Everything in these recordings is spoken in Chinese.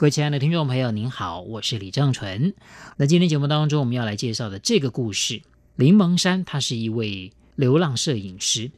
各位亲爱的听众朋友，您好，我是李正淳。那今天节目当中，我们要来介绍的这个故事，林蒙山，他是一位流浪摄影师，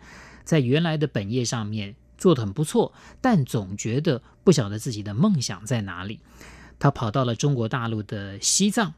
在原来的本业上面做得很不错，但总觉得不晓得自己的梦想在哪里。他跑到了中国大陆的西藏，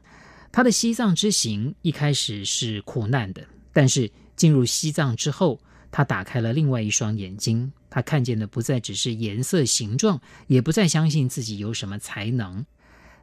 他的西藏之行一开始是苦难的，但是进入西藏之后，他打开了另外一双眼睛。他看见的不再只是颜色、形状，也不再相信自己有什么才能。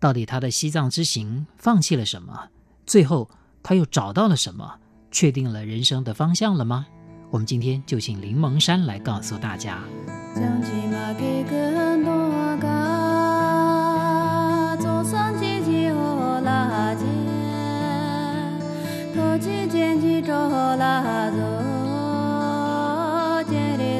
到底他的西藏之行放弃了什么？最后他又找到了什么？确定了人生的方向了吗？我们今天就请林蒙山来告诉大家。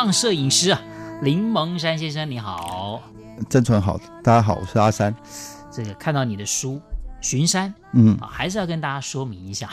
浪摄影师啊，林蒙山先生，你好。正淳好，大家好，我是阿山。这个看到你的书《巡山》，嗯，还是要跟大家说明一下，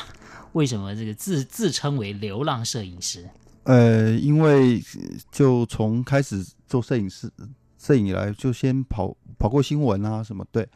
为什么这个自自称为流浪摄影师？呃，因为就从开始做摄影师，摄影以来就先跑跑过新闻啊什么，对。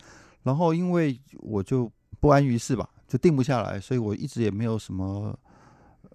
然后因为我就不安于世吧，就定不下来，所以我一直也没有什么。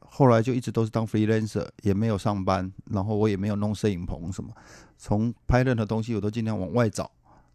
后来就一直都是当 freelancer，也没有上班，然后我也没有弄摄影棚什么。从拍任何东西，我都尽量往外找，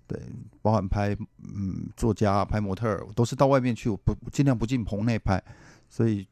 对，包含拍嗯作家、拍模特儿，我都是到外面去，我不尽量不进棚内拍。所以，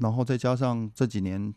然后再加上这几年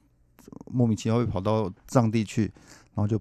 莫名其妙会跑到藏地去，然后就。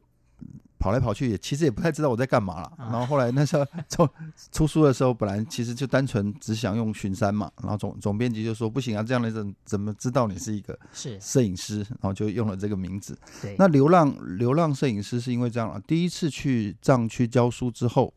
跑来跑去也其实也不太知道我在干嘛了，然后后来那时候 出出书的时候，本来其实就单纯只想用巡山嘛，然后总总编辑就说不行啊，这样的人怎么知道你是一个是摄影师？然后就用了这个名字。对，那流浪流浪摄影师是因为这样啊，第一次去藏区教书之后，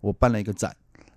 我办了一个展，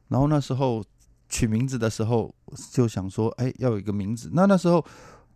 然后那时候取名字的时候就想说，哎，要有一个名字。那那时候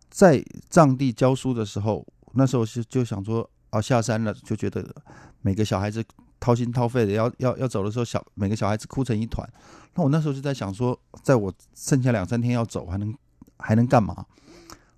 在藏地教书的时候，那时候是就想说。啊，下山了就觉得每个小孩子掏心掏肺的要要要走的时候，小每个小孩子哭成一团。那我那时候就在想说，在我剩下两三天要走，还能还能干嘛？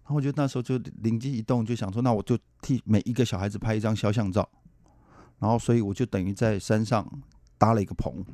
然后我就那时候就灵机一动，就想说，那我就替每一个小孩子拍一张肖像照。然后，所以我就等于在山上搭了一个棚。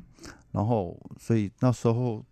然后，所以那时候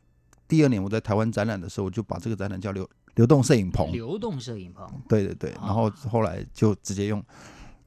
第二年我在台湾展览的时候，我就把这个展览叫流流动摄影棚。流动摄影棚。对对对。然后后来就直接用。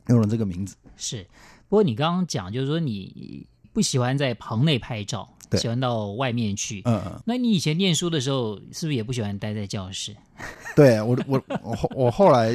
用了这个名字是，不过你刚刚讲就是说你不喜欢在棚内拍照，喜欢到外面去。嗯嗯。那你以前念书的时候，是不是也不喜欢待在教室？对我我我后我后来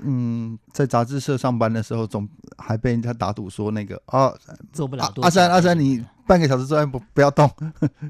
嗯，在杂志社上班的时候，总还被人家打赌说那个啊做不了多。阿三阿三，你半个小时之外不不要动，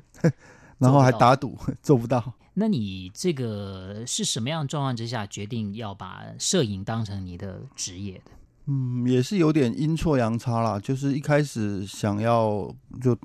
然后还打赌 做不到。那你这个是什么样状况之下决定要把摄影当成你的职业的？嗯，也是有点阴错阳差啦。就是一开始想要就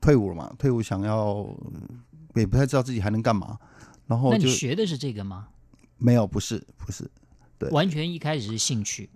退伍了嘛，退伍想要也不太知道自己还能干嘛。然后就，那你学的是这个吗？没有，不是，不是，对，完全一开始是兴趣。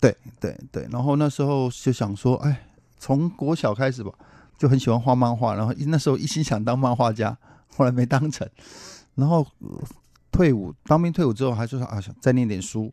对对对，然后那时候就想说，哎，从国小开始吧，就很喜欢画漫画，然后那时候一心想当漫画家，后来没当成。然后退伍，当兵退伍之后，还说啊，想再念点书。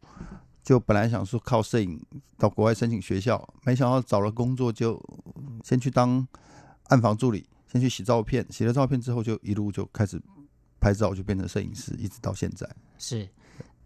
就本来想说靠摄影到国外申请学校，没想到找了工作就先去当暗房助理，先去洗照片，洗了照片之后就一路就开始拍照，就变成摄影师，一直到现在。是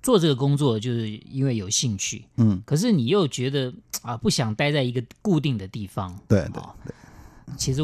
做这个工作就是因为有兴趣，嗯，可是你又觉得啊不想待在一个固定的地方。对对对。其实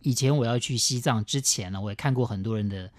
以前我要去西藏之前呢，我也看过很多人的。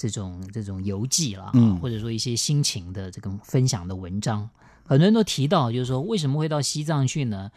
这种这种游记了，嗯，或者说一些心情的这种分享的文章，很多人都提到，就是说为什么会到西藏去呢？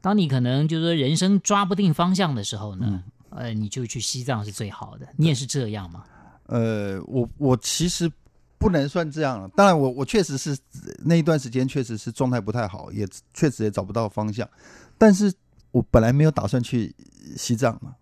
当你可能就是说人生抓不定方向的时候呢，嗯、呃，你就去西藏是最好的。你也是这样吗？呃，我我其实不能算这样了。当然我，我我确实是那一段时间确实是状态不太好，也确实也找不到方向。但是我本来没有打算去西藏嘛，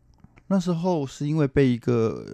那时候是因为被一个。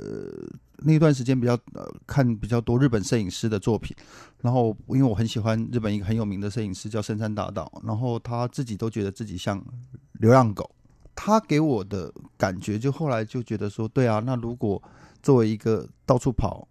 那段时间比较呃看比较多日本摄影师的作品，然后因为我很喜欢日本一个很有名的摄影师叫深山大道，然后他自己都觉得自己像流浪狗，他给我的感觉就后来就觉得说，对啊，那如果作为一个到处跑，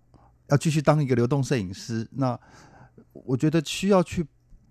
要继续当一个流动摄影师，那我觉得需要去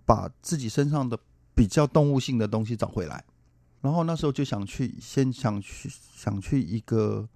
把自己身上的比较动物性的东西找回来，然后那时候就想去，先想去想去一个。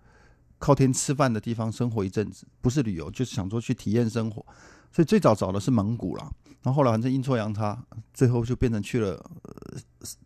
靠天吃饭的地方生活一阵子，不是旅游，就是想说去体验生活。所以最早找的是蒙古啦，然后后来反正阴错阳差，最后就变成去了、呃、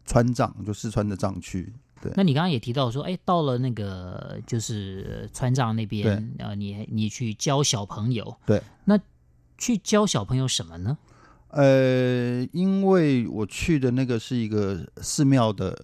川藏，就四川的藏区。对，那你刚刚也提到说，哎，到了那个就是川藏那边，然后你你去教小朋友。对，那去教小朋友什么呢？呃，因为我去的那个是一个寺庙的，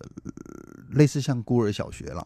类似像孤儿小学了。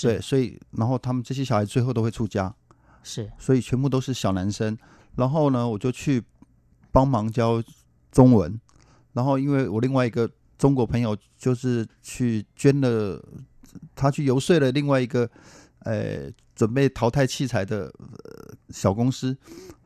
对，所以然后他们这些小孩最后都会出家，是，所以全部都是小男生。然后呢，我就去帮忙教中文。然后因为我另外一个中国朋友就是去捐了，他去游说了另外一个呃准备淘汰器材的小公司，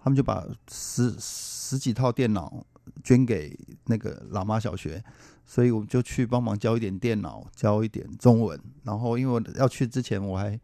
他们就把十十几套电脑捐给那个喇嘛小学。所以我就去帮忙教一点电脑，教一点中文。然后因为我要去之前，我还，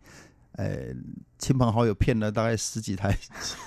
呃，亲朋好友骗了大概十几台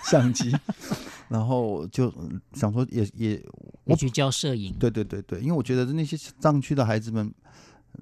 相机，然后就想说也也，我去教摄影。对对对对，因为我觉得那些藏区的孩子们，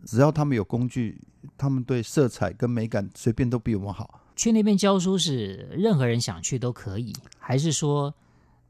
只要他们有工具，他们对色彩跟美感随便都比我们好。去那边教书是任何人想去都可以，还是说，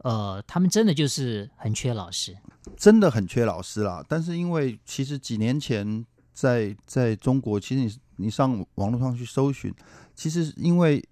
呃，他们真的就是很缺老师？真的很缺老师啦，但是因为其实几年前在在中国，其实你你上网络上去搜寻，其实因为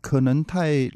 可能太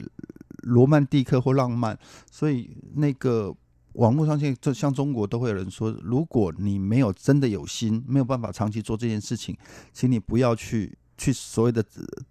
罗曼蒂克或浪漫，所以那个网络上现在像中国都会有人说，如果你没有真的有心，没有办法长期做这件事情，请你不要去。去所谓的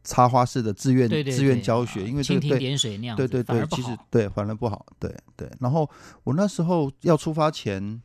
插花式的志愿志愿教学，因为这个蜻蜓点水那样，对对对，其实对反而不好，对对。然后我那时候要出发前，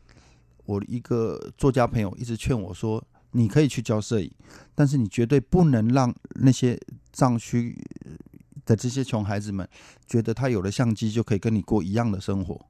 我一个作家朋友一直劝我说：“你可以去教摄影，但是你绝对不能让那些藏区的这些穷孩子们觉得他有了相机就可以跟你过一样的生活。”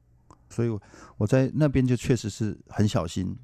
所以我在那边就确实是很小心。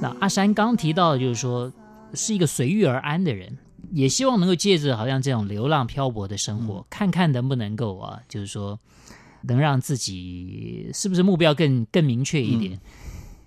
那阿山刚提到就是说，是一个随遇而安的人，也希望能够借着好像这种流浪漂泊的生活，嗯、看看能不能够啊，就是说能让自己是不是目标更更明确一点？嗯、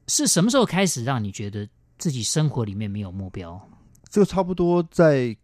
是什么时候开始让你觉得自己生活里面没有目标？就差不多在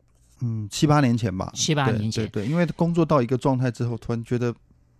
嗯七八年前吧，七八年前，对，对，对，因为工作到一个状态之后，突然觉得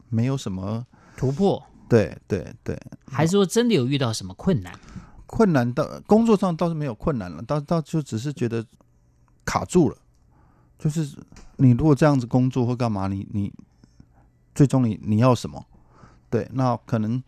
没有什么突破。对对对，还是说真的有遇到什么困难？困难到工作上倒是没有困难了，到到就只是觉得卡住了。就是你如果这样子工作或干嘛，你你最终你你要什么？对，那可能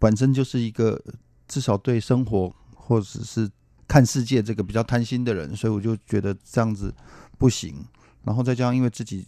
本身就是一个至少对生活或者是看世界这个比较贪心的人，所以我就觉得这样子不行。然后再加上因为自己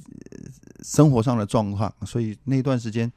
生活上的状况，所以那段时间。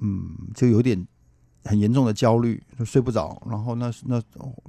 嗯，就有点很严重的焦虑，就睡不着，然后那那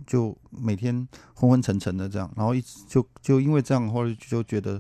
就每天昏昏沉沉的这样，然后一直就就因为这样，后来就觉得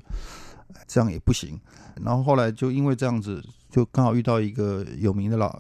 这样也不行，然后后来就因为这样子，就刚好遇到一个有名的老，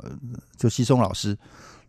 就西松老师，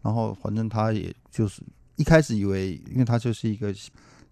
然后反正他也就是一开始以为，因为他就是一个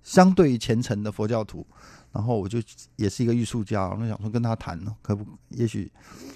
相对于虔诚的佛教徒，然后我就也是一个艺术家，我就想说跟他谈，可不也许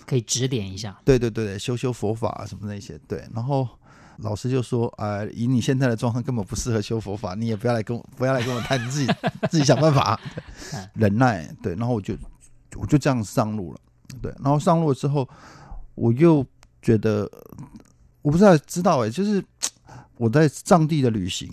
可以指点一下？对对对，修修佛法什么那些。对，然后老师就说：“啊、呃，以你现在的状况，根本不适合修佛法，你也不要来跟我，不要来跟我谈，你自己 自己想办法，忍耐。”对，然后我就我就这样上路了。对，然后上路了之后，我又觉得我不知道知道哎，就是。我在藏地的旅行，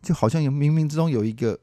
就好像有冥冥之中有一个，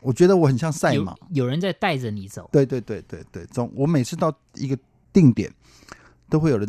我觉得我很像赛马，有，有人在带着你走。对对对对对，总我每次到一个定点，都会有人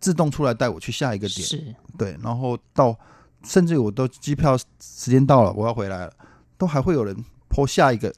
自动出来带我去下一个点。是，对，然后到甚至我都机票时间到了，我要回来了，都还会有人 po 下一个，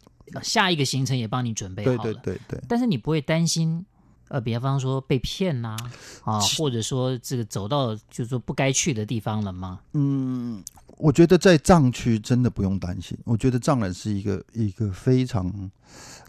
下一个行程也帮你准备好了。对对对对，但是你不会担心。呃，比方说被骗呐，啊，或者说这个走到就是说不该去的地方了吗？嗯，我觉得在藏区真的不用担心。我觉得藏人是一个一个非常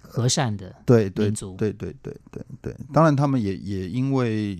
和善的对对民族，对对对对对。当然，他们也也因为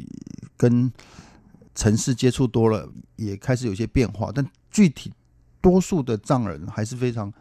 跟城市接触多了，也开始有些变化。但具体多数的藏人还是非常。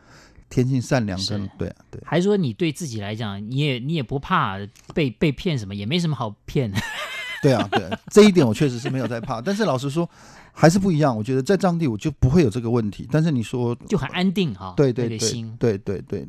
天性善良跟，对啊，对。还说你对自己来讲，你也你也不怕被被骗什么，也没什么好骗的。对啊，对啊，这一点我确实是没有在怕。但是老实说，还是不一样。我觉得在藏地我就不会有这个问题。但是你说就很安定哈，对对对，对对对。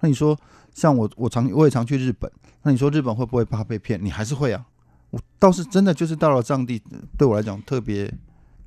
那你说像我，我常我也常去日本。那你说日本会不会怕被骗？你还是会啊。我倒是真的就是到了藏地，对我来讲特别。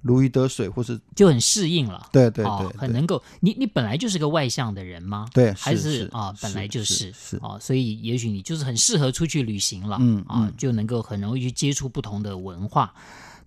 如鱼得水，或是就很适应了。对对对，哦、很能够。你你本来就是个外向的人吗？对，还是啊、哦，本来就是是，啊哦，所以也许你就是很适合出去旅行了。嗯啊、哦，就能够很容易去接触不同的文化。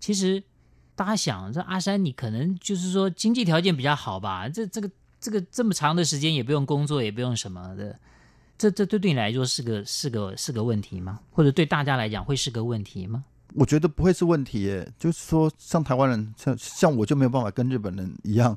其实大家想，这阿山你可能就是说经济条件比较好吧？这这个这个这么长的时间也不用工作，也不用什么的，这这对对你来说是个是个是个问题吗？或者对大家来讲会是个问题吗？我觉得不会是问题耶，就是说，像台湾人，像像我就没有办法跟日本人一样，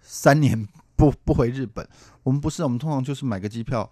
三年不 不回日本。我们不是，我们通常就是买个机票，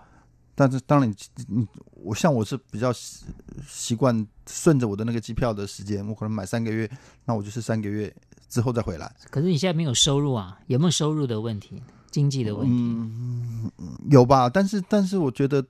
但是当然你，你我像我是比较习习惯顺着我的那个机票的时间，我可能买三个月，那我就是三个月之后再回来。可是你现在没有收入啊，有没有收入的问题，经济的问题？嗯，有吧，但是但是我觉得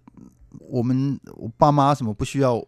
我们我爸妈什么不需要。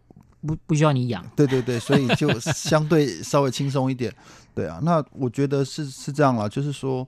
不不需要你养，对对对，所以就相对 稍微轻松一点，对啊。那我觉得是是这样了，就是说，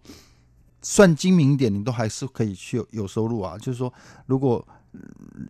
算精明一点，你都还是可以去有，有收入啊。就是说，如果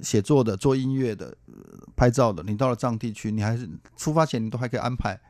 写作的、做音乐的、拍照的，你到了藏地区，你还是出发前你都还可以安排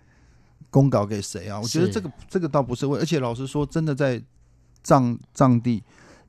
公稿给谁啊？我觉得这个这个倒不是问，而且老实说，真的在藏藏地，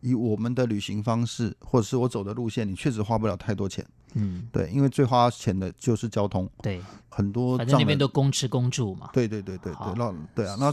以我们的旅行方式或者是我走的路线，你确实花不了太多钱。嗯，对，因为最花钱的就是交通。对，很多反正那边都公吃公住嘛。对对对对对，那对啊，那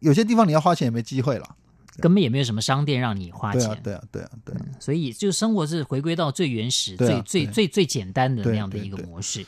有些地方你要花钱也没机会了，根本也没有什么商店让你花钱。对啊对啊对啊对所以就生活是回归到最原始、最最最最简单的那样的一个模式。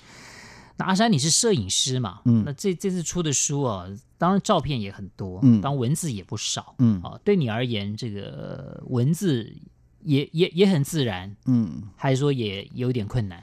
那阿山，你是摄影师嘛？嗯，那这这次出的书啊，当然照片也很多，嗯，当文字也不少，嗯啊，对你而言，这个文字。也也也很自然，嗯，还是说也有点困难？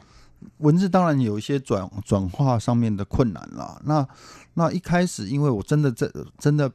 文字当然有一些转转化上面的困难啦。那那一开始，因为我真的真真的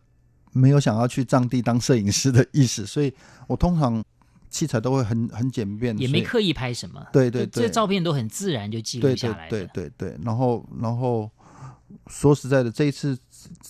没有想要去藏地当摄影师的意思，所以我通常器材都会很很简便，也没刻意拍什么。对对对，这照片都很自然就记录下来。对对对对，然后然后说实在的，这一次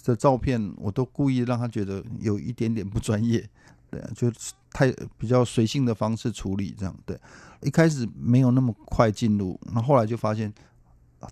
的照片我都故意让他觉得有一点点不专业。对啊，就太比较随性的方式处理这样。对，一开始没有那么快进入，那后来就发现，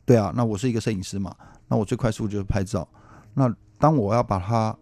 对啊，那我是一个摄影师嘛，那我最快速就是拍照。那当我要把它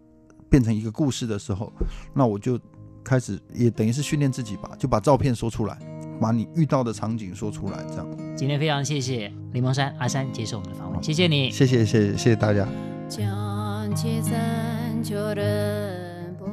变成一个故事的时候，那我就开始也等于是训练自己吧，就把照片说出来，把你遇到的场景说出来，这样。今天非常谢谢林蒙山阿山接受我们的访问，谢谢你，谢谢谢谢谢谢大家。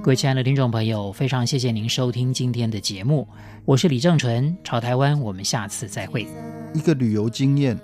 各位亲爱的听众朋友，非常谢谢您收听今天的节目，我是李正淳，朝台湾，我们下次再会。一个旅游经验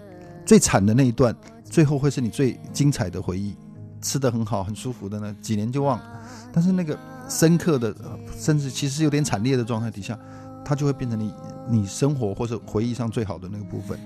最惨的那一段，最后会是你最精彩的回忆。吃的很好，很舒服的呢，几年就忘了。但是那个深刻的，甚至其实有点惨烈的状态底下，它就会变成你你生活或者回忆上最好的那个部分。